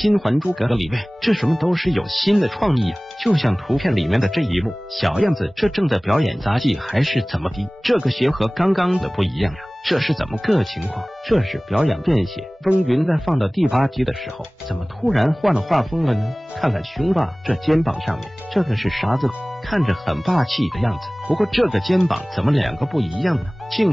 新还珠格格》里面，这什么都是有新的创意啊！就像图片里面的这一幕，小燕子这正在表演杂技还是怎么的？这个鞋和刚刚的不一样呀，这是怎么个情况？这是表演便携。风云在放到第八集的时候，怎么突然换了画风了呢？看看熊霸这肩膀上面，这个是啥子？看着很霸气的样子。不过这个肩膀怎么两个不一样呢？镜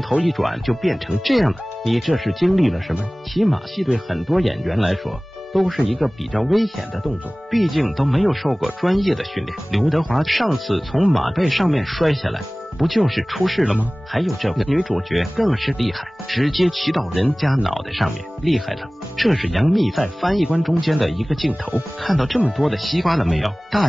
头一转就变成这样了。你这是经历了什么？骑马戏对很多演员来说都是一个比较危险的动作，毕竟都没有受过专业的训练。刘德华上次从马背上面摔下来。不就是出事了吗？还有这个女主角更是厉害，直接骑到人家脑袋上面，厉害了！这是杨幂在翻译官中间的一个镜头，看到这么多的西瓜了没有？大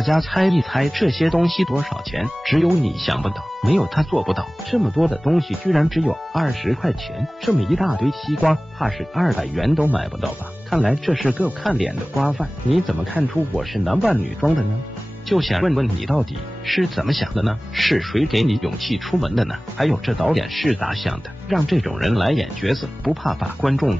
家猜一猜这些东西多少钱？只有你想不到，没有他做不到。这么多的东西居然只有二十块钱，这么一大堆西瓜，怕是二百元都买不到吧？看来这是个看脸的瓜饭。你怎么看出我是男扮女装的呢？就想问问你到底是怎么想的呢？是谁给你勇气出门的呢？还有这导演是咋想的，让这种人来演角色，不怕把观众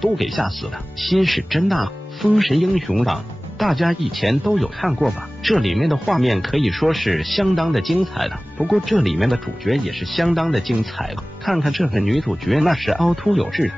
都给吓死了？心是真大。《封神英雄榜》大家以前都有看过吧？这里面的画面可以说是相当的精彩了。不过这里面的主角也是相当的精彩了。看看这个女主角，那是凹凸有致的。